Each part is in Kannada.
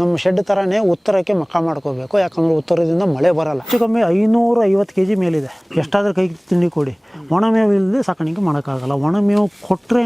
ನಮ್ಮ ಶೆಡ್ ಥರನೇ ಉತ್ತರಕ್ಕೆ ಮಕ್ಕ ಮಾಡ್ಕೋಬೇಕು. ಯಾಕಂದ್ರೆ ಉತ್ತರದಿಂದ ಮಳೆ ಬರಲ್ಲ. ಹೆಚ್ಚು ಕಮ್ಮಿ ಐನೂರ ಐವತ್ತು ಕೆ ಜಿ ಮೇಲಿದೆ. ಎಷ್ಟಾದರೂ ಕೈ ತಿಂಡಿ ಕೊಡಿ. ಒಣಮೇವು ಇಲ್ಲದೆ ಸಾಕಾಣಿಕೆ ಮಾಡೋಕ್ಕಾಗಲ್ಲ. ಒಣಮೇವು ಕೊಟ್ರೇ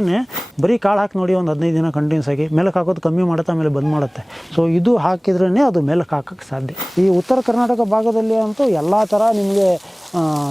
ಬರೀ ಕಾಳು ಹಾಕಿ ನೋಡಿ ಒಂದು ಹದಿನೈದು ದಿನ ಕಂಟಿನ್ಯೂಸ್ ಆಗಿ ಮೇಲಕ್ಕೆ ಹಾಕೋದು ಕಮ್ಮಿ ಮಾಡುತ್ತೆ, ಆಮೇಲೆ ಬಂದ್ ಮಾಡುತ್ತೆ. ಸೊ ಇದು ಹಾಕಿದ್ರೇ ಅದು ಮೇಲಕ್ಕೆ ಹಾಕೋಕ್ಕೆ ಸಾಧ್ಯ. ಈ ಉತ್ತರ ಕರ್ನಾಟಕ ಭಾಗದಲ್ಲಿ ಅಂತೂ ಎಲ್ಲ ಥರ ನಿಮಗೆ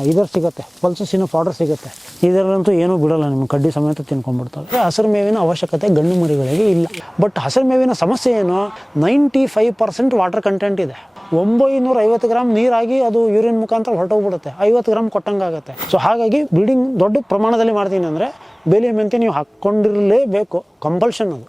ಇದರ್ ಸಿಗುತ್ತೆ. ಪಲ್ಸಸಿನ ಪೌಡರ್ ಸಿಗುತ್ತೆ. ಇದರಲ್ಲಂತೂ ಏನೂ ಬಿಡೋಲ್ಲ ನಿಮ್ಮ ಕಡ್ಡಿ ಸಮೇತ ತಿನ್ಕೊಂಡ್ಬಿಡ್ತವೆ ಹಸಿರು ಮೇವಿನ ಅವಶ್ಯಕತೆ ಗಂಡು ಮರಿಗಳಿಗೆ ಇಲ್ಲ. ಬಟ್ ಹಸಿರು ಮೇವಿನ ಸಮಸ್ಯೆ ಏನು? Ninety five percent water content ಇದೆ. ಒಂಬೈನೂರ ಐವತ್ತು ಗ್ರಾಮ್ ನೀರಾಗಿ ಅದು ಯೂರಿನ್ ಮುಖಾಂತರ ಹೊರಟೋಗ್ಬಿಡುತ್ತೆ. ಐವತ್ತು ಗ್ರಾಮ್ ಕೊಟ್ಟಂಗಾಗುತ್ತೆ. ಸೊ ಹಾಗಾಗಿ ಬ್ರೀಡಿಂಗ್ ದೊಡ್ಡ ಪ್ರಮಾಣದಲ್ಲಿ ಮಾಡ್ತೀನಿ ಅಂದರೆ ಬೇಲಿ ಮೆಂತೆ ನೀವು ಹಾಕ್ಕೊಂಡಿರಲೇಬೇಕು ಕಂಪಲ್ಷನ್ ಅದು.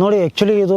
ನೋಡಿ ಆ್ಯಕ್ಚುಲಿ ಇದು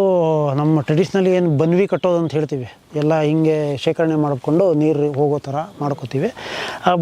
ನಮ್ಮ ಟ್ರೆಡಿಷ್ನಲಿ ಏನು ಬನ್ವಿ ಕಟ್ಟೋದು ಅಂತ ಹೇಳ್ತೀವಿ. ಎಲ್ಲ ಹಿಂಗೆ ಶೇಖರಣೆ ಮಾಡಿಕೊಂಡು ನೀರು ಹೋಗೋ ಥರ ಮಾಡ್ಕೋತೀವಿ.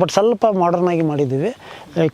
ಬಟ್ ಸ್ವಲ್ಪ ಮಾಡರ್ನ್ ಆಗಿ ಮಾಡಿದ್ದೀವಿ.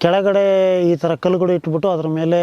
ಕೆಳಗಡೆ ಈ ಥರ ಕಲ್ಲುಗಳು ಇಟ್ಬಿಟ್ಟು ಅದ್ರ ಮೇಲೆ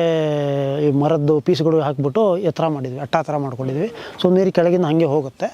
ಈ ಮರದ್ದು ಪೀಸ್ಗಳು ಹಾಕ್ಬಿಟ್ಟು ಎತ್ತರ ಮಾಡಿದ್ವಿ. ಅಟ್ಟ ಥರ ಮಾಡ್ಕೊಂಡಿದ್ವಿ. ಸೊ ನೀರು ಕೆಳಗಿಂದ ಹಾಗೆ ಹೋಗುತ್ತೆ.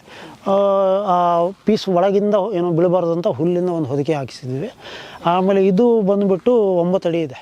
ಆ ಪೀಸ್ ಒಳಗಿಂದ ಏನೋ ಬೀಳಬಾರ್ದು ಅಂತ ಹುಲ್ಲಿಂದ ಒಂದು ಹೊದಿಕೆ ಹಾಕಿಸಿದ್ವಿ. ಆಮೇಲೆ ಇದು ಬಂದುಬಿಟ್ಟು ಒಂಬತ್ತು ಅಡಿ ಇದೆ.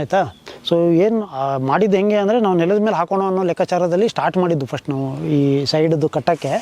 ಆಯಿತಾ? ಸೊ ಏನು ಮಾಡಿದ್ದು ಹೆಂಗೆ ಅಂದರೆ ನಾವು ನೆಲದ ಮೇಲೆ ಹಾಕೋಣ ಅನ್ನೋ ಲೆಕ್ಕಾಚಾರದಲ್ಲಿ ಸ್ಟಾರ್ಟ್ ಮಾಡಿದ್ದು ಫಸ್ಟ್ ನಾವು ಈ ಸೈಡದ್ದು ಕಟ್ಟೋಕ್ಕೆ.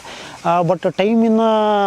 ಬಟ್ ಟೈಮಿನ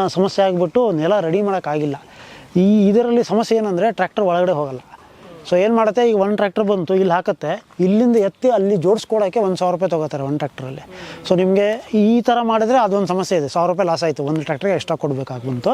ಸಮಸ್ಯೆ ಆಗಿಬಿಟ್ಟು ನೆಲ ರೆಡಿ ಮಾಡೋಕ್ಕಾಗಿಲ್ಲ. ಈ, ಇದರಲ್ಲಿ ಸಮಸ್ಯೆ ಏನಂದರೆ ಟ್ರ್ಯಾಕ್ಟರ್ ಒಳಗಡೆ ಹೋಗಲ್ಲ. ಸೊ ಏನು ಮಾಡುತ್ತೆ? ಈಗ ಒಂದು ಟ್ರ್ಯಾಕ್ಟರ್ ಬಂತು, ಇಲ್ಲಿ ಹಾಕುತ್ತೆ. ಇಲ್ಲಿಂದ ಎತ್ತಿ ಅಲ್ಲಿ ಜೋಡಿಸ್ಕೊಡೋಕ್ಕೆ ಒಂದು ಸಾವಿರ ರೂಪಾಯಿ ತೊಗೋತಾರೆ ಒಂದು ಟ್ರ್ಯಾಕ್ಟ್ರಲ್ಲಿ ಸೊ ನಿಮಗೆ ಈ ಥರ ಮಾಡಿದ್ರೆ ಅದೊಂದು ಸಮಸ್ಯೆ ಇದೆ. ಸಾವಿರ ರೂಪಾಯಿ ಲಾಸ್ ಆಯಿತು, ಒಂದು ಟ್ರ್ಯಾಕ್ಟ್ರಿಗೆ ಎಕ್ಸ್ಟ್ರಾ ಕೊಡಬೇಕಾಗಿ ಬಂತು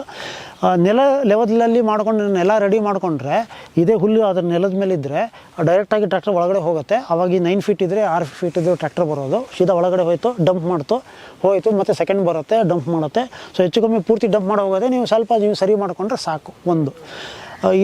ನೆಲ ಲೆವೆಲಲ್ಲಿ ಮಾಡ್ಕೊಂಡು, ನೆಲ ರೆಡಿ ಮಾಡಿಕೊಂಡ್ರೆ, ಇದೇ ಹುಲ್ಲು ಅದ್ರ ನೆಲದ ಮೇಲೆ ಇದ್ದರೆ ಡೈರೆಕ್ಟಾಗಿ ಟ್ರ್ಯಾಕ್ಟರ್ ಒಳಗಡೆ ಹೋಗುತ್ತೆ. ಅವಾಗ ಈ ನೈನ್ ಫೀಟ್ ಇದ್ದರೆ ಆರು ಫೀಟ್ ಇದ್ದರೆ ಟ್ರ್ಯಾಕ್ಟರ್ ಬರೋದು. ಸೀದಾ ಒಳಗಡೆ ಹೋಯ್ತು ಡಂಪ್ ಮಾಡ್ತು. ಹೋಯಿತು, ಮತ್ತು ಸೆಕೆಂಡ್ ಬರುತ್ತೆ ಡಂಪ್ ಮಾಡುತ್ತೆ. ಸೊ ಹೆಚ್ಚು ಕಮ್ಮಿ ಪೂರ್ತಿ ಡಂಪ್ ಮಾಡೋ ಹೋಗೋದೆ ನೀವು ಸ್ವಲ್ಪ ನೀವು ಸರಿ ಮಾಡಿಕೊಂಡ್ರೆ ಸಾಕು, ಒಂದು.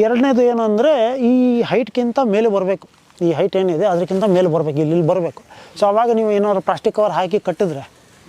ಎರಡನೇದು ಏನು ಅಂದರೆ ಈ ಹೈಟ್ಗಿಂತ ಮೇಲೆ ಬರಬೇಕು. ಈ ಹೈಟ್ ಏನಿದೆ ಅದಕ್ಕಿಂತ ಮೇಲೆ ಬರಬೇಕು, ಇಲ್ಲಿ ಇಲ್ಲಿ ಬರಬೇಕು. ಸೊ ಅವಾಗ ನೀವು ಏನಾದ್ರು ಪ್ಲಾಸ್ಟಿಕ್ ಕವರ್ ಹಾಕಿ ಕಟ್ಟಿದ್ರೆ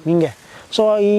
ಹಿಂಗೆ ಸೊ ಈ,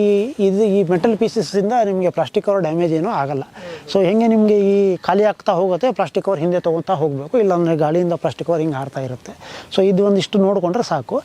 ಇದು ಈ ಮೆಟಲ್ ಪೀಸಸ್ಸಿಂದ ನಿಮಗೆ ಪ್ಲಾಸ್ಟಿಕ್ ಕವರ್ ಡ್ಯಾಮೇಜ್ ಏನೂ ಆಗಲ್ಲ. ಸೊ ಹೆಂಗೆ ನಿಮಗೆ ಈ ಖಾಲಿ ಆಗ್ತಾ ಹೋಗುತ್ತೆ ಪ್ಲಾಸ್ಟಿಕ್ ಕವರ್ ಹಿಂದೆ ತೊಗೊತಾ ಹೋಗಬೇಕು, ಇಲ್ಲಾಂದರೆ ಗಾಳಿಯಿಂದ ಪ್ಲಾಸ್ಟಿಕ್ ಕವರ್ ಹಿಂಗೆ ಹಾರ್ತಾ ಇರುತ್ತೆ. ಸೊ ಇದು ಒಂದಿಷ್ಟು ನೋಡಿಕೊಂಡ್ರೆ ಸಾಕು.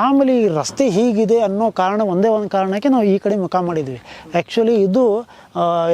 ಆಮೇಲೆ ಈ ರಸ್ತೆ ಹೀಗಿದೆ ಅನ್ನೋ ಕಾರಣ ಒಂದೇ ಒಂದು ಕಾರಣಕ್ಕೆ ನಾವು ಈ ಕಡೆ ಮುಖ ಮಾಡಿದ್ವಿ. ಆ್ಯಕ್ಚುಲಿ ಇದು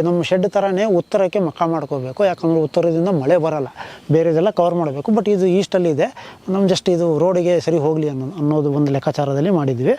ನಮ್ಮ ಶೆಡ್ ಥರನೇ ಉತ್ತರಕ್ಕೆ ಮುಖ ಮಾಡ್ಕೋಬೇಕು. ಯಾಕಂದರೆ ಉತ್ತರದಿಂದ ಮಳೆ ಬರಲ್ಲ. ಬೇರೆದೆಲ್ಲ ಕವರ್ ಮಾಡಬೇಕು. ಬಟ್ ಇದು ಈಸ್ಟಲ್ಲಿದೆ ನಮ್ಮ ಜಸ್ಟ್ ಇದು ರೋಡಿಗೆ ಸರಿ ಹೋಗಲಿ ಅನ್ನೋ ಅನ್ನೋದು ಒಂದು ಲೆಕ್ಕಾಚಾರದಲ್ಲಿ ಮಾಡಿದ್ವಿ.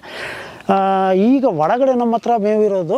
ಈಗ ಒಳಗಡೆ ನಮ್ಮ ಹತ್ರ ಮೇವಿರೋದು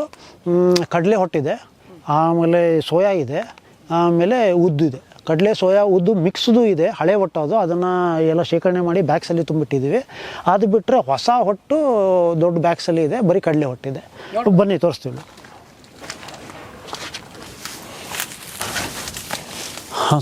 ಕಡಲೆ ಹೊಟ್ಟಿದೆ ಆಮೇಲೆ ಸೋಯಾ ಇದೆ ಆಮೇಲೆ ಉದ್ದು ಇದೆ. ಕಡಲೆ ಸೋಯಾ ಉದ್ದು ಮಿಕ್ಸ್ದು ಇದೆ ಹಳೆ ಹೊಟ್ಟು ಅದು ಅದನ್ನು ಎಲ್ಲ ಶೇಖರಣೆ ಮಾಡಿ ಬ್ಯಾಗ್ಸಲ್ಲಿ ತುಂಬಿಟ್ಟಿದ್ದೀವಿ. ಅದು ಬಿಟ್ಟರೆ ಹೊಸ ಹೊಟ್ಟು ದೊಡ್ಡ ಬ್ಯಾಗ್ಸಲ್ಲಿ ಇದೆ ಬರೀ ಕಡಲೆ ಹೊಟ್ಟಿದೆ. ಬನ್ನಿ ತೋರಿಸ್ತೀವಿ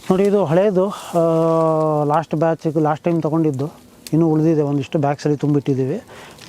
ನೋಡಿ ಇದು ಹಳೆಯದು ಲಾಸ್ಟ್ ಬ್ಯಾಚಿಗೆ ಲಾಸ್ಟ್ ಟೈಮ್ ತೊಗೊಂಡಿದ್ದು. ಇನ್ನೂ ಉಳಿದಿದೆ, ಒಂದಿಷ್ಟು ಬ್ಯಾಗ್ಸಲ್ಲಿ ತುಂಬಿಟ್ಟಿದ್ದೀವಿ.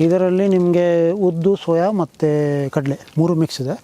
ಇದರಲ್ಲಿ ನಿಮಗೆ ಉದ್ದು, ಸೋಯಾ ಮತ್ತು ಕಡಲೆ, ಮೂರು ಮಿಕ್ಸ್ ಇದೆ.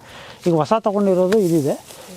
ಈಗ ಹೊಸ ತೊಗೊಂಡಿರೋದು ಇದಿದೆ.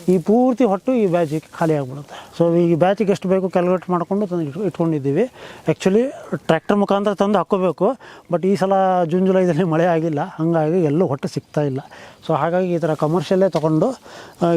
ಈ ಪೂರ್ತಿ ಹೊಟ್ಟು ಈ ಬ್ಯಾಚಿಗೆ ಖಾಲಿ ಆಗಿಬಿಡುತ್ತೆ. ಸೊ ಈ ಬ್ಯಾಚಿಗೆ ಎಷ್ಟು ಬೇಕು ಕ್ಯಾಲ್ಕುಲೇಟ್ ಮಾಡಿಕೊಂಡು ತಂದು ಇಟ್ಕೊ- ಇಟ್ಕೊಂಡಿದ್ದೀವಿ. ಆ್ಯಕ್ಚುಲಿ ಟ್ರ್ಯಾಕ್ಟರ್ ಮುಖಾಂತರ ತಂದು ಹಾಕ್ಕೋಬೇಕು ಬಟ್ ಈ ಸಲ ಜೂನ್ ಜುಲೈದಲ್ಲಿ ಮಳೆ ಆಗಿಲ್ಲ. ಹಾಗಾಗಿ ಎಲ್ಲೂ ಹೊಟ್ಟು ಸಿಗ್ತಾ ಇಲ್ಲ. ಸೊ ಹಾಗಾಗಿ ಈ ಥರ ಕಮರ್ಷಿಯಲ್ಲೇ ತೊಗೊಂಡು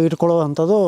ಇಟ್ಕೊಳ್ಳುವಂಥದ್ದು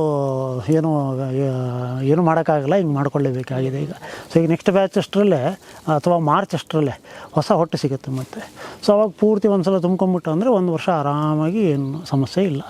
ಇಟ್ಕೊಳ್ಳೋ ಏನು ಏನು ಮಾಡೋಕ್ಕಾಗಲ್ಲ, ಹಿಂಗೆ ಮಾಡ್ಕೊಳ್ಳೇಬೇಕಾಗಿದೆ ಈಗ. ಸೊ ಈಗ ನೆಕ್ಸ್ಟ್ ಬ್ಯಾಚ್ ಅಷ್ಟರಲ್ಲೇ, ಅಥವಾ ಮಾರ್ಚ್ ಅಷ್ಟರಲ್ಲೇ ಹೊಸ ಹೊಟ್ಟು ಸಿಗುತ್ತೆ ಮತ್ತೆ. ಸೊ ಅವಾಗ ಪೂರ್ತಿ ಒಂದು ಸಲ ತುಂಬ್ಕೊಂಬಿಟ್ಟು ಅಂದರೆ ಒಂದು ವರ್ಷ ಆರಾಮಾಗಿ ಏನು ಸಮಸ್ಯೆ ಇಲ್ಲ.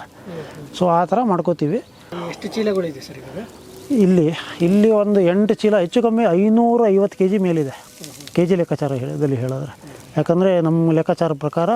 ಸೊ ಆ ಥರ ಮಾಡ್ಕೋತೀವಿ. ಎಷ್ಟು ಚೀಲಗಳಿದೆ ಸರ್ ಇವಾಗ? ಇಲ್ಲಿ ಇಲ್ಲಿ ಒಂದು ಎಂಟು ಚೀಲ ಹೆಚ್ಚು ಕಮ್ಮಿ ಐನೂರ ಐವತ್ತು ಕೆ ಜಿ ಮೇಲಿದೆ. ಕೆ ಜಿ ಲೆಕ್ಕಾಚಾರ ಹೇಳಿದಲ್ಲಿ ಹೇಳಿದ್ರೆ ಯಾಕಂದರೆ ನಮ್ಮ ಲೆಕ್ಕಾಚಾರ ಪ್ರಕಾರ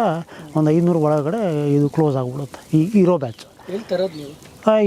ಒಂದು ಐನೂರು ಒಳಗಡೆ ಇದು ಕ್ಲೋಸ್ ಆಗಿಬಿಡುತ್ತೆ. ಈ ಇರೋ ಬ್ಯಾಚ್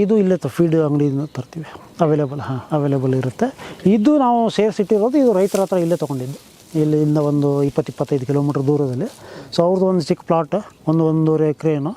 ಇದು ಇಲ್ಲೇ ತ ಫೀಡ್ ಅಂಗಡಿಯಿಂದ ತರ್ತೀವಿ. ಅವೈಲೇಬಲ್ ಹಾಂ ಅವೈಲೇಬಲ್ ಇರುತ್ತೆ. ಇದು ನಾವು ಸೇರಿಸಿಟ್ಟಿರೋದು ಇದು ರೈತರ ಹತ್ರ ಇಲ್ಲೇ ತೊಗೊಂಡಿದ್ದು. ಇಲ್ಲಿಂದ ಒಂದು ಇಪ್ಪತ್ತು, ಇಪ್ಪತ್ತೈದು ಕಿಲೋಮೀಟ್ರ್ ದೂರದಲ್ಲಿ. ಸೊ ಅವ್ರದ್ದು ಒಂದು ಚಿಕ್ಕ ಪ್ಲಾಟ್ ಒಂದು ಒಂದೂವರೆ ಎಕರೆನು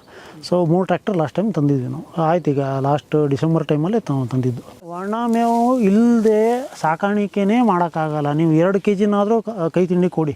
ಸೊ ಮೂರು ಟ್ರ್ಯಾಕ್ಟರ್ ಲಾಸ್ಟ್ ಟೈಮ್ ತಂದಿದ್ವಿ ನಾವು. ಆಯ್ತು ಈಗ ಲಾಸ್ಟ್ ಡಿಸೆಂಬರ್ ಟೈಮಲ್ಲಿ ನಾವು ತಂದಿದ್ದು. ಒಣ ಮೇವು ಇಲ್ಲದೆ ಸಾಕಾಣಿಕೆನೇ ಮಾಡೋಕ್ಕಾಗಲ್ಲ. ನೀವು ಎರಡು ಕೆ ಜಿನಾದರೂ ಕೈ ತಿಂಡಿ ಕೊಡಿ.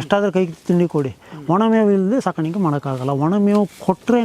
ಎಷ್ಟಾದರೂ ಕೈ ತಿಂಡಿ ಕೊಡಿ. ಒಣ ಮೇವು ಇಲ್ಲದೆ ಸಾಕಾಣಿಕೆ ಮಾಡೋಕ್ಕಾಗಲ್ಲ. ಒಣ ಮೇವು ಕೊಟ್ರೇ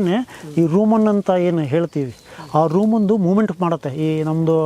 ಈ ರೂಮನ್ ಅಂತ ಏನು ಹೇಳ್ತೀವಿ. ಆ ರೂಮಂದು ಮೂಮೆಂಟ್ ಮಾಡುತ್ತೆ. ಈ ನಮ್ಮದು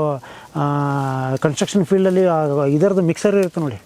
ಕನ್ಸ್ಟ್ರಕ್ಷನ್ ಫೀಲ್ಡಲ್ಲಿ ಇದರದ್ದು ಮಿಕ್ಸರ್ ಇರುತ್ತೆ ನೋಡಿ.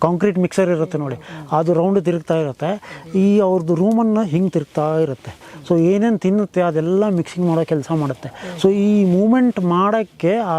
ಕಾಂಕ್ರೀಟ್ ಮಿಕ್ಸರ್ ಇರುತ್ತೆ ನೋಡಿ. ಅದು ರೌಂಡ್ ತಿರುಗ್ತಾ ಇರುತ್ತೆ. ಈ ಅವ್ರದ್ದು ರೂಮನ್ನು ಹಿಂಗೆ ತಿರುಗ್ತಾ ಇರುತ್ತೆ. ಸೊ ಏನೇನು ತಿನ್ನುತ್ತೆ ಅದೆಲ್ಲ ಮಿಕ್ಸಿಂಗ್ ಮಾಡೋ ಕೆಲಸ ಮಾಡುತ್ತೆ. ಸೊ ಈ ಮೂಮೆಂಟ್ ಮಾಡೋಕ್ಕೆ, ಆ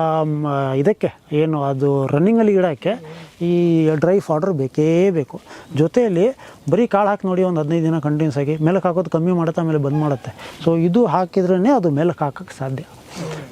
ಇದಕ್ಕೆ, ಏನು, ಅದು ರನ್ನಿಂಗಲ್ಲಿ ಇಡೋಕ್ಕೆ ಈ ಡ್ರೈ ಫಾಡರ್ ಬೇಕೇ ಬೇಕು. ಜೊತೆಯಲ್ಲಿ ಬರೀ ಕಾಳು ಹಾಕಿ ನೋಡಿ ಒಂದು ಹದಿನೈದು ದಿನ ಕಂಟಿನ್ಯೂಸ್ ಆಗಿ ಮೇಲಕ್ಕೆ ಹಾಕೋದು ಕಮ್ಮಿ ಮಾಡುತ್ತೆ, ಆಮೇಲೆ ಬಂದ್ ಮಾಡುತ್ತೆ. ಸೊ ಇದು ಹಾಕಿದ್ರೇ ಅದು ಮೇಲಕ್ಕೆ ಹಾಕೋಕ್ಕೆ ಸಾಧ್ಯ.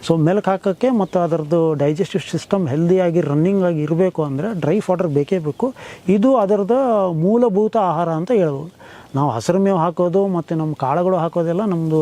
ಸೊ ಮೆಲ್ಕ್ ಹಾಕೋಕ್ಕೆ ಮತ್ತು ಅದರದ್ದು ಡೈಜೆಸ್ಟಿವ್ ಸಿಸ್ಟಮ್ ಹೆಲ್ದಿಯಾಗಿ ರನ್ನಿಂಗ್ ಆಗಿ ಇರಬೇಕು ಅಂದರೆ ಡ್ರೈ ಫಾಡರ್ ಬೇಕೇ ಬೇಕು. ಇದು ಅದರದ್ದು ಮೂಲಭೂತ ಆಹಾರ ಅಂತ ಹೇಳ್ಬೋದು. ನಾವು ಹಸಿರು ಮೇವು ಹಾಕೋದು ಮತ್ತು ನಮ್ಮ ಕಾಳುಗಳು ಹಾಕೋದೆಲ್ಲ ನಮ್ಮದು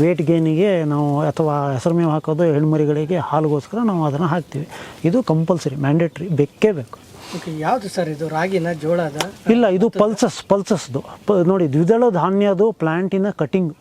ವೇಟ್ ಗೇನಿಗೆ ನಾವು ಅಥವಾ ಹೆಸರು ಮೇವು ಹಾಕೋದು ಹೆಣ್ಮರಿಗಳಿಗೆ ಹಾಲುಗೋಸ್ಕರ ನಾವು ಅದನ್ನು ಹಾಕ್ತೀವಿ. ಇದು ಕಂಪಲ್ಸರಿ ಮ್ಯಾಂಡೇಟ್ರಿ ಬೇಕೇ ಬೇಕು. ಓಕೆ ಯಾವುದು ಸರ್ ಇದು? ರಾಗಿನ ಜೋಳದ? ಇಲ್ಲ ಇದು ಪಲ್ಸಸ್ ಪಲ್ಸಸ್ದು. ಪ ನೋಡಿ ದ್ವಿದಳ ಧಾನ್ಯದು ಪ್ಲ್ಯಾಂಟಿನ ಕಟಿಂಗ್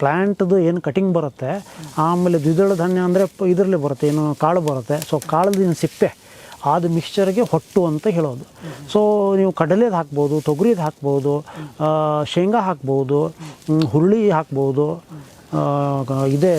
ಪ್ಲ್ಯಾಂಟ್ದು ಏನು ಕಟಿಂಗ್ ಬರುತ್ತೆ ಆಮೇಲೆ ದ್ವಿದಳ ಧಾನ್ಯ ಅಂದರೆ ಇದರಲ್ಲಿ ಬರುತ್ತೆ ಏನು ಕಾಳು ಬರುತ್ತೆ. ಸೊ ಕಾಳದಿನ ಸಿಪ್ಪೆ ಅದು ಮಿಕ್ಸ್ಚರ್ಗೆ ಹೊಟ್ಟು ಅಂತ ಹೇಳೋದು. ಸೊ ನೀವು ಕಡಲೆದು ಹಾಕ್ಬೋದು ತೊಗರಿದು ಹಾಕ್ಬೋದು ಶೇಂಗಾ ಹಾಕ್ಬೋದು ಹುರುಳಿ ಹಾಕ್ಬೋದು ಇದೇ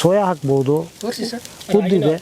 ಸೋಯಾ ಹಾಕ್ಬೋದು ಕುದ್ದಿದೆ ಉದ್ದಿದೆ.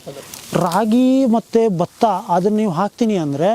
ರಾಗಿ ಮತ್ತು ಭತ್ತ ಅದನ್ನು ನೀವು ಹಾಕ್ತೀನಿ ಅಂದರೆ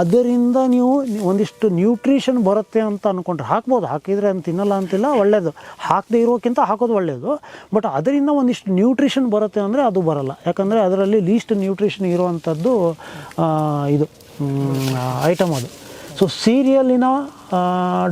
ಅದರಿಂದ ನೀವು ಒಂದಿಷ್ಟು ನ್ಯೂಟ್ರಿಷನ್ ಬರುತ್ತೆ ಅಂತ ಅಂದ್ಕೊಂಡ್ರೆ ಹಾಕ್ಬೋದು. ಹಾಕಿದರೆ ಅಂತ ತಿನ್ನಲ್ಲ ಅಂತಿಲ್ಲ ಒಳ್ಳೆಯದು ಹಾಕದೇ ಇರೋಕ್ಕಿಂತ ಹಾಕೋದು ಒಳ್ಳೆಯದು ಬಟ್ ಅದರಿಂದ ಒಂದಿಷ್ಟು ನ್ಯೂಟ್ರಿಷನ್ ಬರುತ್ತೆ ಅಂದರೆ ಅದು ಬರಲ್ಲ. ಯಾಕಂದರೆ ಅದರಲ್ಲಿ ಲೀಸ್ಟ್ ನ್ಯೂಟ್ರಿಷನ್ ಇರುವಂಥದ್ದು ಇದು ಐಟಮ್ ಅದು. ಸೊ ಸೀರಿಯಲಿನ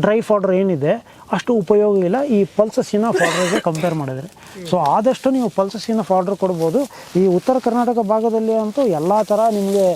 ಡ್ರೈ ಫೌಡ್ರ್ ಏನಿದೆ ಅಷ್ಟು ಉಪಯೋಗ ಇಲ್ಲ. ಈ ಪಲ್ಸಸ್ಸಿನ ಫಾರ್ಡರ್ಗೆ ಕಂಪೇರ್ ಮಾಡಿದರೆ. ಸೊ ಆದಷ್ಟು ನೀವು ಪಲ್ಸಸ್ಸಿನ ಫಾರ್ಡರ್ ಕೊಡ್ಬೋದು. ಈ ಉತ್ತರ ಕರ್ನಾಟಕ ಭಾಗದಲ್ಲಿ ಅಂತೂ ಎಲ್ಲ ಥರ ನಿಮಗೆ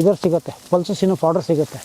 ಇದರ ಸಿಗುತ್ತೆ. ಪಲ್ಸಸ್ಸಿನ ಫಾರ್ಡರ್ ಸಿಗುತ್ತೆ.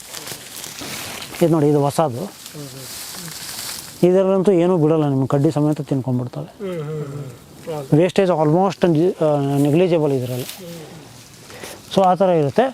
ಇದು ನೋಡಿ ಇದು ಹೊಸದು. ಇದರಲ್ಲಂತೂ ಏನೂ ಬಿಡೋಲ್ಲ. ನಿಮ್ಗೆ ಕಡ್ಡಿ ಸಮೇತ ತಿನ್ಕೊಂಡ್ಬಿಡ್ತವೆ. ವೇಸ್ಟೇಜ್ ಆಲ್ಮೋಸ್ಟ್ ನೆಗ್ಲಿಜಿಬಲ್ ಇದರಲ್ಲಿ. ಸೊ ಆ ಥರ ಇರುತ್ತೆ.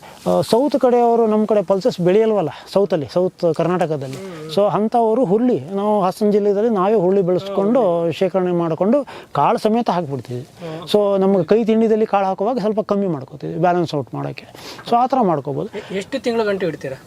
ಸೌತ್ ಕಡೆಯವರು ನಮ್ಮ ಕಡೆ ಪಲ್ಸಸ್ ಬೆಳೆಯಲ್ವಲ್ಲ ಸೌತಲ್ಲಿ ಸೌತ್ ಕರ್ನಾಟಕದಲ್ಲಿ. ಸೊ ಅಂಥವರು ಹುರುಳಿ ನಾವು ಹಾಸನ ಜಿಲ್ಲೆಯಲ್ಲಿ ನಾವೇ ಹುರುಳಿ ಬೆಳೆಸ್ಕೊಂಡು ಶೇಖರಣೆ ಮಾಡಿಕೊಂಡು ಕಾಳು ಸಮೇತ ಹಾಕ್ಬಿಡ್ತೀವಿ. ಸೊ ನಮಗೆ ಕೈ ತಿಂಡಿದಲ್ಲಿ ಕಾಳು ಹಾಕುವಾಗ ಸ್ವಲ್ಪ ಕಮ್ಮಿ ಮಾಡ್ಕೋತೀವಿ ಬ್ಯಾಲೆನ್ಸ್ ಔಟ್ ಮಾಡೋಕ್ಕೆ. ಸೊ ಆ ಥರ ಮಾಡ್ಕೋಬೋದು. ಎಷ್ಟು ತಿಂಗಳು ಗಂಟೆ ಇಡ್ತೀರಾ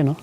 ಏನು?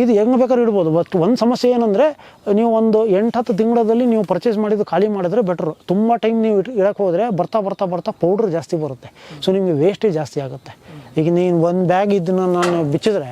ಇದು ಹೆಂಗ್ ಬೇಕಾದ್ರೆ ಇಡ್ಬೋದು ಬಟ್ ಒಂದು ಸಮಸ್ಯೆ ಏನಂದರೆ ನೀವು ಒಂದು ಎಂಟು ಹತ್ತು ತಿಂಗಳಲ್ಲಿ ನೀವು ಪರ್ಚೇಸ್ ಮಾಡಿದ್ದು ಖಾಲಿ ಮಾಡಿದ್ರೆ ಬೆಟ್ರು ತುಂಬ ಟೈಮ್ ನೀವು ಇಟ್- ಇಡಕ್ಕೆ ಹೋದರೆ ಬರ್ತಾ ಬರ್ತಾ ಬರ್ತಾ ಪೌಡ್ರ್ ಜಾಸ್ತಿ ಬರುತ್ತೆ. ಸೊ ನಿಮಗೆ ವೇಸ್ಟೇಜ್ ಜಾಸ್ತಿ ಆಗುತ್ತೆ. ಈಗ ನೀನು ಒಂದು ಬ್ಯಾಗ್ ಇದನ್ನು ನಾನು ಬಿಚ್ಚಿದ್ರೆ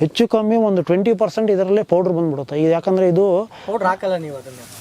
ಹೆಚ್ಚು ಕಮ್ಮಿ ಒಂದು ಟ್ವೆಂಟಿ ಪರ್ಸೆಂಟ್ ಇದರಲ್ಲೇ ಪೌಡ್ರ್ ಬಂದ್ಬಿಡುತ್ತೆ. ಇದು ಯಾಕಂದರೆ ಇದು ಈಗ ಹಾಕಲ್ಲ ನೀವು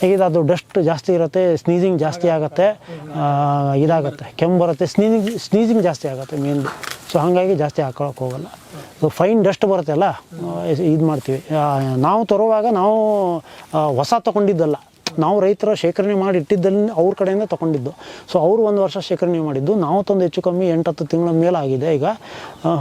ಇದು ಅದು ಡಸ್ಟ್ ಜಾಸ್ತಿ ಇರುತ್ತೆ ಸ್ನೀಸಿಂಗ್ ಜಾಸ್ತಿ ಆಗುತ್ತೆ ಇದಾಗುತ್ತೆ ಕೆಮ್ಮು ಬರುತ್ತೆ ಸ್ನೀಸಿಂಗ್ ಸ್ನೀಸಿಂಗ್ ಜಾಸ್ತಿ ಆಗುತ್ತೆ ಮೇನ್ ಸೊ ಹಾಗಾಗಿ ಜಾಸ್ತಿ ಹಾಕೊಳಕ್ಕೆ ಹೋಗಲ್ಲ. ಸೊ ಫೈನ್ ಡಸ್ಟ್ ಬರುತ್ತಲ್ಲ ಇದು ಮಾಡ್ತೀವಿ. ನಾವು ತರುವಾಗ ನಾವು ಹೊಸ ತೊಗೊಂಡಿದ್ದಲ್ಲ. ನಾವು ರೈತರ ಶೇಖರಣೆ ಮಾಡಿ ಇಟ್ಟಿದ್ದಲ್ಲಿ ಅವ್ರ ಕಡೆಯಿಂದ ತೊಗೊಂಡಿದ್ದು. ಸೊ ಅವರು ಒಂದು ವರ್ಷ ಶೇಖರಣೆ ಮಾಡಿದ್ದು. ನಾವು ತಂದು ಹೆಚ್ಚು ಕಮ್ಮಿ ಎಂಟು ಹತ್ತು ತಿಂಗಳ ಮೇಲೆ ಆಗಿದೆ ಈಗ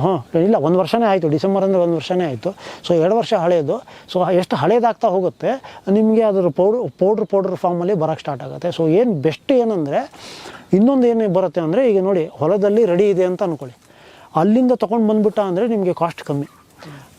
ಹಾಂ, ಇಲ್ಲ, ಒಂದು ವರ್ಷನೇ ಆಯಿತು. ಡಿಸೆಂಬರ್ ಅಂದರೆ ಒಂದು ವರ್ಷನೇ ಆಯಿತು. ಸೊ ಎರಡು ವರ್ಷ ಹಳೆಯದು ಸೊ ಎಷ್ಟು ಹಳೇದಾಗ್ತಾ ಹೋಗುತ್ತೆ, ನಿಮಗೆ ಅದರ ಪೌಡ್ರ್ ಪೌಡ್ರ್ ಪೌಡ್ರ್ ಫಾರ್ಮಲ್ಲಿ ಬರೋಕ್ಕೆ ಸ್ಟಾರ್ಟ್ ಆಗುತ್ತೆ. ಸೊ ಏನು ಬೆಸ್ಟ್ ಏನಂದರೆ, ಇನ್ನೊಂದು ಏನು ಬರುತ್ತೆ ಅಂದರೆ, ಈಗ ನೋಡಿ, ಹೊಲದಲ್ಲಿ ರೆಡಿ ಇದೆ ಅಂತ ಅಂದ್ಕೊಳ್ಳಿ ಅಲ್ಲಿಂದ ತೊಗೊಂಡು ಬಂದ್ಬಿಟ್ಟ ಅಂದರೆ ನಿಮಗೆ ಕಾಸ್ಟ್ ಕಮ್ಮಿ.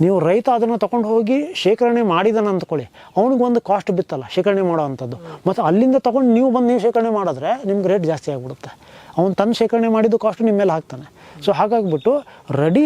ನೀವು ರೈತ ಅದನ್ನು ತೊಗೊಂಡು ಹೋಗಿ ಶೇಖರಣೆ ಮಾಡಿದಾನ ಅಂದ್ಕೊಳ್ಳಿ. ಅವ್ನಿಗೊಂದು ಕಾಸ್ಟ್ ಬಿತ್ತಲ್ಲ, ಶೇಖರಣೆ ಮಾಡೋ ಅಂಥದ್ದು. ಮತ್ತು ಅಲ್ಲಿಂದ ತೊಗೊಂಡು ನೀವು ಬಂದು ನೀವು ಶೇಖರಣೆ ಮಾಡಿದ್ರೆ ನಿಮ್ಗೆ ರೇಟ್ ಜಾಸ್ತಿ ಆಗಿಬಿಡುತ್ತೆ. ಅವ್ನು ತಂದು ಶೇಖರಣೆ ಮಾಡಿದ್ದು ಕಾಸ್ಟ್ ನಿಮ್ಮ ಮೇಲೆ ಹಾಕ್ತಾನೆ. ಸೊ ಹಾಗಾಗಿಬಿಟ್ಟು ರೆಡಿ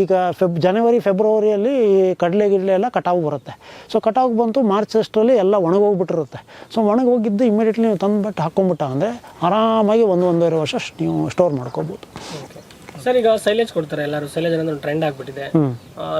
ಈಗ ಫೆಬ್ ಜನವರಿ ಫೆಬ್ರವರಿಯಲ್ಲಿ ಕಡಲೆ ಗಿಡಲೆ ಎಲ್ಲ ಕಟಾವು ಬರುತ್ತೆ. ಸೊ ಕಟಾವು ಬಂತು ಮಾರ್ಚ್ ಅಷ್ಟರಲ್ಲಿ ಎಲ್ಲ ಒಣಗೋಗ್ಬಿಟ್ಟಿರುತ್ತೆ. ಸೊ ಒಣಗೋಗಿದ್ದು ಇಮಿಡಿಯೇಟ್ಲಿ ನೀವು ತಂದುಬಿಟ್ಟು ಹಾಕ್ಕೊಂಬಿಟ್ಟ ಅಂದರೆ ಆರಾಮಾಗಿ ಒಂದು ಒಂದೂವರೆ ವರ್ಷ ನೀವು ಸ್ಟೋರ್ ಮಾಡ್ಕೋಬೋದು. ಸರ್ ಈಗ ಸೈಲೇಜ್ ಕೊಡ್ತಾರೆ ಎಲ್ಲರೂ. ಸೈಲೇಜ್ ಅನ್ನೋದು ಟ್ರೆಂಡ್ ಆಗ್ಬಿಟ್ಟಿದೆ.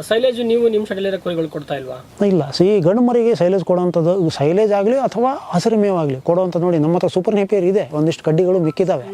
ಸೈಲೇಜ್ ನೀವು ನಿಮ್ಮ ಶೆಡ್ಲಿರೋ ಕುರಿಗಳು ಕೊಡ್ತಾ ಇಲ್ವಾ? ಇಲ್ಲ. ಸಿ ಗಂಡು ಮರಿಗೆ ಸೈಲೇಜ್ ಕೊಡುವಂಥದ್ದು ಸೈಲೇಜ್ ಆಗಲಿ ಅಥವಾ ಹಸಿರು ಮೇವಾಗಲಿ ಕೊಡುವಂಥದ್ದು ನೋಡಿ ನಮ್ಮ ಹತ್ರ ಸೂಪರ್ ನೆಪಿಯರ್ ಇದೆ. ಒಂದಿಷ್ಟು ಕಡ್ಡಿಗಳು ಮಿಕ್ಕಿದ್ದಾವೆ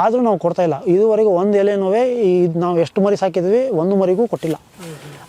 ಆದರೂ ನಾವು ಕೊಡ್ತಾ ಇಲ್ಲ. ಇದುವರೆಗೂ ಒಂದು ಎಲೆನೋವೆ ಇದು ನಾವು ಎಷ್ಟು ಮರಿ ಸಾಕಿದ್ವಿ ಒಂದು ಮರಿಗೂ ಕೊಟ್ಟಿಲ್ಲ.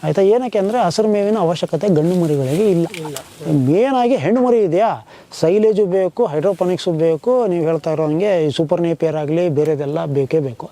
ಆಯಿತಾ? ಏನಕ್ಕೆ ಅಂದರೆ ಹಸಿರು ಮೇವಿನ ಅವಶ್ಯಕತೆ ಗಂಡು ಮರಿಗಳಿಗೆ ಇಲ್ಲ. ಮೇನಾಗಿ ಹೆಣ್ಣು ಮರಿ ಇದೆಯಾ? ಸೈಲೇಜು ಬೇಕು, ಹೈಡ್ರೋಪೋನಿಕ್ಸು ಬೇಕು, ನೀವು ಹೇಳ್ತಾ ಇರೋ ಹಂಗೆ ಈ ಸೂಪರ್ ನೇಪಿಯರ್ ಆಗಲಿ ಬೇರೆದೆಲ್ಲ ಬೇಕೇ ಬೇಕು.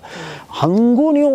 ಹಾಗೂ ನೀವು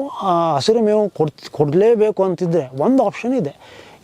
ಹಸಿರು ಮೇವು ಕೊಡ್, ಕೊಡಲೇಬೇಕು ಅಂತಿದ್ರೆ ಒಂದು ಆಪ್ಷನ್ ಇದೆ,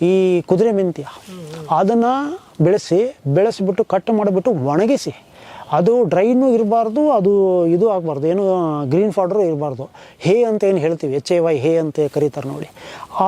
ಈ ಕುದುರೆ ಮೆಂತ್ಯ. ಅದನ್ನು ಬೆಳೆಸಿ, ಬೆಳೆಸಿಬಿಟ್ಟು, ಕಟ್ ಮಾಡಿಬಿಟ್ಟು ಒಣಗಿಸಿ ಅದು ಡ್ರೈನು ಇರಬಾರ್ದು, ಅದು ಇದು ಆಗಬಾರ್ದು, ಏನು ಗ್ರೀನ್ ಫಾಡ್ರು ಇರಬಾರ್ದು. ಹೇ ಅಂತ ಏನು ಹೇಳ್ತೀವಿ, ಎಚ್ ಎ ವೈ ಹೇ ಅಂತ ಕರೀತಾರೆ ನೋಡಿ.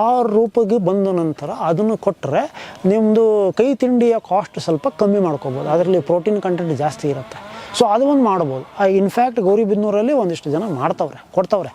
ಆ ರೂಪಕ್ಕೆ ಬಂದ ನಂತರ ಅದನ್ನು ಕೊಟ್ಟರೆ ನಿಮ್ಮದು ಕೈ ತಿಂಡಿಯ ಕಾಸ್ಟ್ ಸ್ವಲ್ಪ ಕಮ್ಮಿ ಮಾಡ್ಕೋಬೋದು. ಅದರಲ್ಲಿ ಪ್ರೋಟೀನ್ ಕಂಟೆಂಟ್ ಜಾಸ್ತಿ ಇರುತ್ತೆ. ಸೊ ಅದು ಒಂದು ಮಾಡ್ಬೋದು. ಇನ್ಫ್ಯಾಕ್ಟ್ ಗೌರಿಬಿದ್ನೂರಲ್ಲಿ ಒಂದಿಷ್ಟು ಜನ ಮಾಡ್ತವ್ರೆ, ಕೊಡ್ತವ್ರೆ.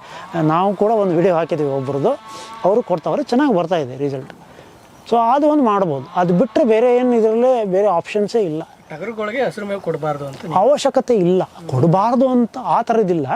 ನಾವು ಕೂಡ ಒಂದು ವಿಡಿಯೋ ಹಾಕಿದ್ದೀವಿ ಒಬ್ರದ್ದು. ಅವರು ಕೊಡ್ತವ್ರೆ, ಚೆನ್ನಾಗಿ ಬರ್ತಾ ಇದೆ ರಿಸಲ್ಟ್ ಸೊ ಅದು ಒಂದು ಮಾಡ್ಬೋದು. ಅದು ಬಿಟ್ಟರೆ ಬೇರೆ ಏನು ಇದರಲ್ಲೇ ಬೇರೆ ಆಪ್ಷನ್ಸೇ ಇಲ್ಲ. ಹಸಿರು ಮೇವು ಕೊಡಬಾರ್ದು ಅಂತ ಅವಶ್ಯಕತೆ ಇಲ್ಲ. ಕೊಡಬಾರ್ದು ಅಂತ ಆ ಥರದಿಲ್ಲ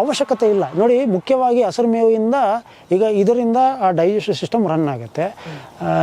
ಅವಶ್ಯಕತೆ ಇಲ್ಲ. ನೋಡಿ, ಮುಖ್ಯವಾಗಿ ಹಸಿರು ಮೇವಿಂದ ಈಗ ಇದರಿಂದ ಡೈಜೆಸ್ಟಿವ್ ಸಿಸ್ಟಮ್ ರನ್ ಆಗುತ್ತೆ.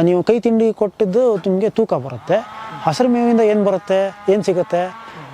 ನೀವು ಕೈ ತಿಂಡಿ ಕೊಟ್ಟಿದ್ದು ನಿಮಗೆ ತೂಕ ಬರುತ್ತೆ. ಹಸಿರು ಮೇವಿಂದ ಏನು ಬರುತ್ತೆ? ಏನು ಸಿಗುತ್ತೆ?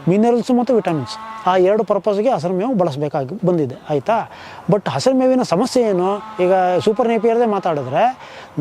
ಮಿನರಲ್ಸು ಮತ್ತು ವಿಟಮಿನ್ಸ್ ಆ ಎರಡು ಪರ್ಪಸ್ಗೆ ಹಸಿರು ಮೇವು ಬಳಸಬೇಕಾಗಿ ಬಂದಿದೆ. ಆಯಿತಾ? ಬಟ್ ಹಸಿರು ಮೇವಿನ ಸಮಸ್ಯೆ ಏನು? ಈಗ ಸೂಪರ್ ನೇಪಿಯರ್ದೇ ಮಾತಾಡಿದ್ರೆ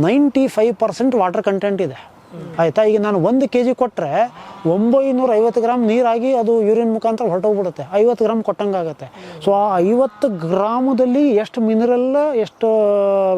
ninety five percent water content ಇದೆ. ಆಯಿತಾ ಈಗ ನಾನು ಒಂದು ಕೆ ಜಿ ಕೊಟ್ಟರೆ ಒಂಬೈನೂರ ಐವತ್ತು ಗ್ರಾಮ್ ನೀರಾಗಿ ಅದು ಯೂರಿನ್ ಮುಖಾಂತರ ಹೊರಟೋಗ್ಬಿಡುತ್ತೆ. ಐವತ್ತು ಗ್ರಾಮ್ ಕೊಟ್ಟಂಗಾಗುತ್ತೆ. ಸೊ, ಆ ಐವತ್ತು ಗ್ರಾಮದಲ್ಲಿ ಎಷ್ಟು ಮಿನರಲ್ ಎಷ್ಟು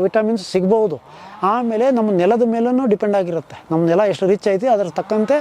ವಿಟಮಿನ್ಸ್ ಸಿಗ್ಬೋದು? ಆಮೇಲೆ ನಮ್ಮ ನೆಲದ ಮೇಲೂ ಡಿಪೆಂಡ್ ಆಗಿರುತ್ತೆ. ನಮ್ಮ ನೆಲ ಎಷ್ಟು ರಿಚ್ ಐತಿ, ಅದರ ತಕ್ಕಂತೆ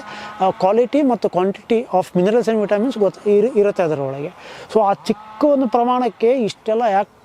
ಕ್ವಾಲಿಟಿ ಮತ್ತು quantity of minerals and vitamins ಗೊತ್ತು ಇರ್- ಇರುತ್ತೆ ಅದರೊಳಗೆ. ಸೊ ಆ ಚಿಕ್ಕ ಒಂದು ಪ್ರಮಾಣಕ್ಕೆ ಇಷ್ಟೆಲ್ಲ ಯಾಕೆ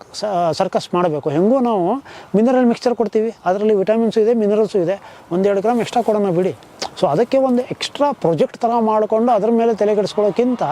ಸರ್ಕಸ್ ಮಾಡಬೇಕು? ಹೆಂಗೂ ನಾವು ಮಿನರಲ್ ಮಿಕ್ಸ್ಚರ್ ಕೊಡ್ತೀವಿ, ಅದರಲ್ಲಿ ವಿಟಮಿನ್ಸು ಇದೆ ಮಿನರಲ್ಸು ಇದೆ. ಒಂದೆರಡು ಗ್ರಾಮ್ ಎಕ್ಸ್ಟ್ರಾ ಕೊಡೋಣ ಬಿಡಿ. ಸೊ ಅದಕ್ಕೆ ಒಂದು ಎಕ್ಸ್ಟ್ರಾ ಪ್ರಾಜೆಕ್ಟ್ ಥರ ಮಾಡಿಕೊಂಡು ಅದ್ರ ಮೇಲೆ ತಲೆ ಕೆಡಿಸ್ಕೊಳ್ಳೋಕ್ಕಿಂತ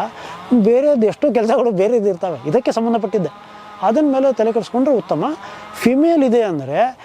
ಬೇರೆದು ಎಷ್ಟೋ ಕೆಲಸಗಳು ಬೇರೆದು ಇರ್ತವೆ ಇದಕ್ಕೆ ಸಂಬಂಧಪಟ್ಟಿದ್ದೆ. ಅದನ್ನ ಮೇಲೆ ತಲೆ ಕೆಡಿಸ್ಕೊಂಡ್ರೆ ಉತ್ತಮ. ಫಿಮೇಲ್ ಇದೆ ಅಂದರೆ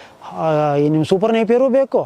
ನಿಮ್ಮ ಸೂಪರ್ ನೇಪಿಯರು ಬೇಕು.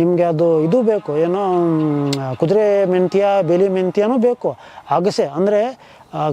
ನಿಮಗೆ ಅದು ಇದು ಬೇಕು. ಏನೋ ಕುದುರೆ ಮೆಂತ್ಯ, ಬೇಲಿ ಮೆಂತ್ಯನೂ ಬೇಕು. ಅಗಸೆ ಅಂದರೆ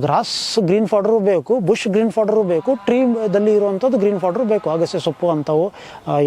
ಗ್ರಾಸ್ ಗ್ರೀನ್ ಫಾಡ್ರು ಬೇಕು ಬುಷ್ ಗ್ರೀನ್ ಫಾಡ್ರು ಬೇಕು ಟ್ರೀದಲ್ಲಿ ಇರುವಂಥದ್ದು ಗ್ರೀನ್ ಫಾಡ್ರು ಬೇಕು. ಅಗಸೆ ಸೊಪ್ಪು ಅಂಥವು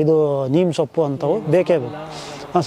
ಇದು ನೀಮ್ ಸೊಪ್ಪು ಅಂಥವು ಬೇಕೇ ಬೇಕು.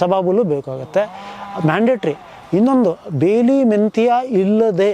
ಸಬಾಬುಲ್ಲು ಸಬಾಬುಲು ಬೇಕಾಗುತ್ತೆ. ಮ್ಯಾಂಡೇಟ್ರಿ ಇನ್ನೊಂದು, ಬೇಲಿ ಮೆಂತ್ಯ ಇಲ್ಲದೆ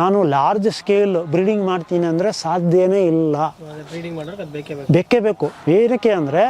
ನಾನು ಲಾರ್ಜ್ ಸ್ಕೇಲ್ ಬ್ರೀಡಿಂಗ್ ಮಾಡ್ತೀನಿ ಅಂದರೆ ಸಾಧ್ಯನೇ ಇಲ್ಲ. ಬ್ರೀಡಿಂಗ್ ಮಾಡೋಕೆ ಅದು ಬೇಕೇ ಬೇಕು. ಬೇಕೇ ಬೇಕು. ಏನಕ್ಕೆ ಅಂದರೆ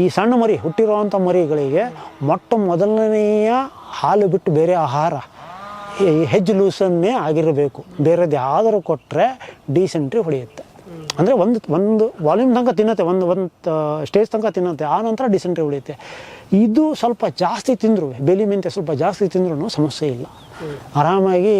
ಈ ಸಣ್ಣ ಮರಿ ಹುಟ್ಟಿರುವಂಥ ಮರಿಗಳಿಗೆ ಮೊಟ್ಟ ಮೊದಲನೆಯ ಹಾಲು ಬಿಟ್ಟು ಬೇರೆ ಆಹಾರ ಹೆಜ್ ಹೆಜ್ಜೆ ಲೂಸನ್ನೇ ಆಗಿರಬೇಕು. ಬೇರೆದು ಯಾವ್ದಾದ್ರು ಕೊಟ್ಟರೆ ಡೀಸೆಂಟ್ರಿ ಹೊಡೆಯುತ್ತೆ ಅಂದರೆ ಒಂದು ಒಂದು ವಾಲ್ಯೂಮ್ ತನಕ ತಿನ್ನತ್ತೆ ಒಂದು ಒಂದು ಸ್ಟೇಜ್ ತನಕ ತಿನ್ನತ್ತೆ. ಆ ನಂತರ ಡಿಸೆಂಟ್ರಿ ಹೊಡೆಯುತ್ತೆ ಇದು ಸ್ವಲ್ಪ ಜಾಸ್ತಿ ತಿಂದರು, ಬೆಲಿ ಮೆಂತೆ ಸ್ವಲ್ಪ ಜಾಸ್ತಿ ತಿಂದ್ರೂ ಸಮಸ್ಯೆ ಇಲ್ಲ. ಆರಾಮಾಗಿ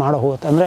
ಮಾಡೋ ಹೋಗುತ್ತೆ. ಅಂದರೆ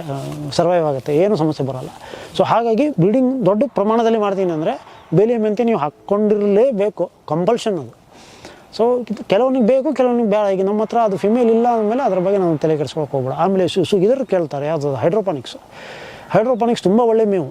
ಸರ್ವೈವ್ ಆಗುತ್ತೆ. ಏನು ಸಮಸ್ಯೆ ಬರೋಲ್ಲ. ಸೊ ಹಾಗಾಗಿ ಬ್ರೀಡಿಂಗ್ ದೊಡ್ಡ ಪ್ರಮಾಣದಲ್ಲಿ ಮಾಡ್ತೀನಿ ಅಂದರೆ ಬೇಲಿ ಮೆಂತೆ ನೀವು ಹಾಕ್ಕೊಂಡಿರಲೇಬೇಕು ಕಂಪಲ್ಷನ್ ಅದು. ಸೊ ಕೆಲವನಿಗೆ ಬೇಕು, ಕೆಲವನಿಗೆ ಬೇಡ. ಈಗ ನಮ್ಮ ಹತ್ರ ಅದು ಫಿಮೇಲ್ ಇಲ್ಲ ಅಂದಮೇಲೆ ಅದ್ರ ಬಗ್ಗೆ ನಾವು ತಲೆ ಕೆಡಿಸ್ಕೊಳಕ್ಕೆ ಹೋಗ್ಬೇಡ. ಆಮೇಲೆ ಸು ಇದ್ರ ಕೇಳ್ತಾರೆ ಯಾವುದು ಹೈಡ್ರೋಪಾನಿಕ್ಸು ಹೈಡ್ರೋಪಾನಿಕ್ಸ್ ತುಂಬ ಒಳ್ಳೆ ಮೇವು.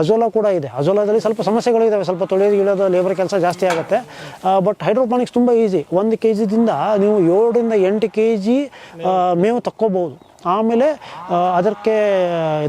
ಅಜೋಲಾ ಕೂಡ ಇದೆ. ಅಜೋಲಾದಲ್ಲಿ ಸ್ವಲ್ಪ ಸಮಸ್ಯೆಗಳು ಇದ್ದಾವೆ ಸ್ವಲ್ಪ ತೊಳೆಯೋದು ಇಳೋದು ಲೇಬರ್ ಕೆಲಸ ಜಾಸ್ತಿ ಆಗುತ್ತೆ. ಬಟ್ ಹೈಡ್ರೋಪಾನಿಕ್ಸ್ ತುಂಬ ಈಸಿ ಒಂದು ಕೆ ಜಿದಿಂದ ನೀವು ಏಳರಿಂದ ಎಂಟು ಕೆ ಜಿ ಮೇವು ತಕ್ಕೋಬೋದು ಆಮೇಲೆ ಅದಕ್ಕೆ,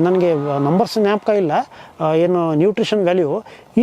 ನನಗೆ ನಂಬರ್ಸ್ ಜ್ಞಾಪಕ ಇಲ್ಲ. ಏನು ನ್ಯೂಟ್ರಿಷನ್ ವ್ಯಾಲ್ಯೂ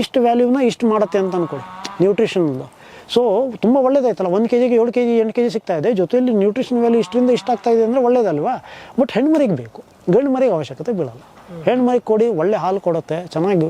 ಇಷ್ಟು ವ್ಯಾಲ್ಯೂನ ಇಷ್ಟು ಮಾಡುತ್ತೆ ಅಂತ ಅಂದ್ಕೊಳ್ಳಿ ನ್ಯೂಟ್ರಿಷನ್ದು ಸೊ ತುಂಬ ಒಳ್ಳೇದಾಯ್ತಲ್ಲ ಒಂದು ಕೆ ಜಿಗೆ ಏಳು ಕೆ ಜಿ ಎಂಟು ಕೆ ಜಿ ಸಿಗ್ತಾ ಇದೆ. ಜೊತೆಯಲ್ಲಿ ನ್ಯೂಟ್ರಿಷನ್ ವ್ಯಾಲ್ಯೂ ಇಷ್ಟರಿಂದ ಇಷ್ಟ ಆಗ್ತಾ ಇದೆ ಅಂದರೆ ಒಳ್ಳೇದಲ್ವಾ? ಬಟ್ ಹೆಣ್ಮರಿಗೆ ಬೇಕು. ಗಂಡು ಮರಿಗೆ ಅವಶ್ಯಕತೆ ಬೀಳಲ್ಲ. ಹೆಣ್ಮರಿಗೆ ಕೊಡಿ, ಒಳ್ಳೆ ಹಾಲು ಕೊಡುತ್ತೆ. ಚೆನ್ನಾಗಿ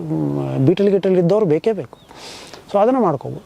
ಬೀಟಲ್ ಗಿಟಲ್ ಇದ್ದವ್ರು ಬೇಕೇ ಬೇಕು. ಸೊ ಅದನ್ನು ಮಾಡ್ಕೋಬೋದು.